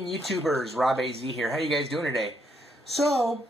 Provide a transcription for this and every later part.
YouTubers? Rob AZ here. How you guys doing today? So,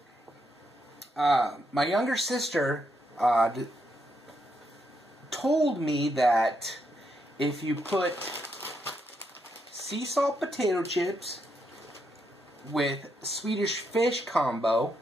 uh, my younger sister uh, told me that if you put sea salt potato chips with Swedish fish combo,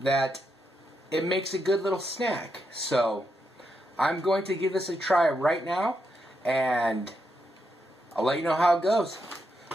that it makes a good little snack. So, I'm going to give this a try right now, and I'll let you know how it goes.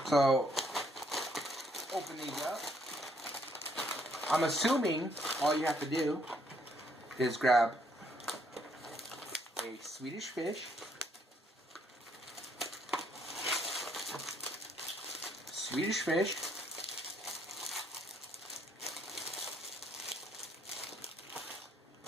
So, open these up. I'm assuming all you have to do is grab a Swedish fish, Swedish fish,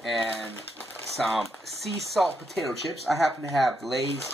and some sea salt potato chips. I happen to have Lay's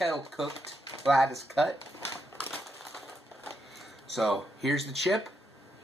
kettle cooked Gladys cut. So here's the chip.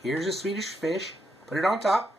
Here's a Swedish fish. Put it on top.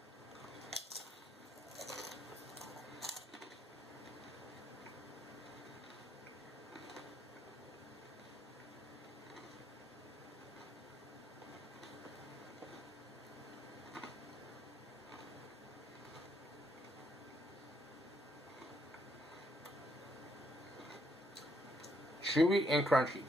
chewy and crunchy.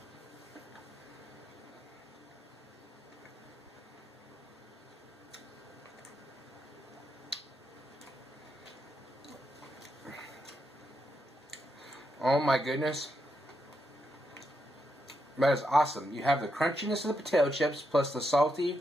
Oh my goodness. That is awesome. You have the crunchiness of the potato chips plus the salty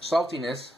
saltiness.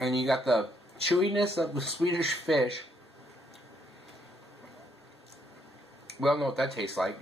And you got the chewiness of the Swedish fish. We all know what that tastes like.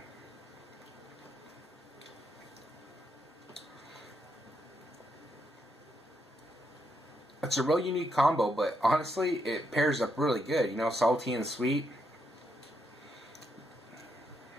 It's a real unique combo, but honestly, it pairs up really good. You know, salty and sweet.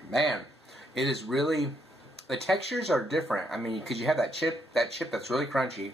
Man, it is really the textures are different. I mean, because you have that chip, that chip that's really crunchy,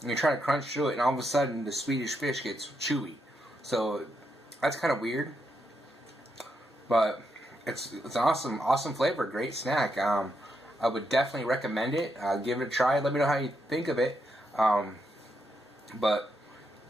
and you're trying to crunch through it, and all of a sudden the Swedish fish gets chewy. So that's kind of weird, but it's it's an awesome awesome flavor, great snack. Um, I would definitely recommend it. Uh, give it a try. Let me know how you think of it. Um, but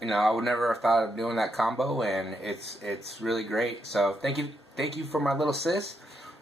you know, I would never have thought of doing that combo, and it's it's really great. So thank you thank you for my little sis.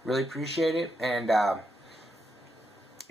Really appreciate it, and uh,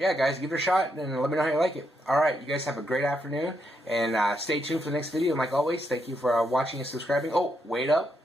yeah, guys, give it a shot and let me know how you like it. All right, you guys have a great afternoon, and uh, stay tuned for the next video. And like always, thank you for uh, watching and subscribing. Oh, wait up.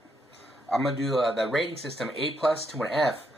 I'm going to do uh, the rating system A plus to an F.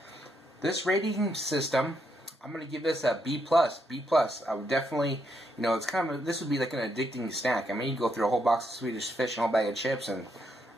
This rating system, I'm going to give this a B plus. B plus. I would definitely, you know, it's kind of, this would be like an addicting snack. I mean, you go through a whole box of Swedish fish and a whole bag of chips, and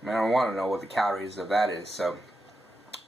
I, mean, I don't want to know what the calories of that is. So,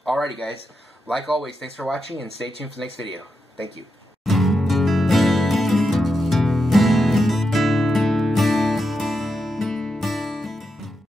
alrighty, guys. Like always, thanks for watching, and stay tuned for the next video. Thank you.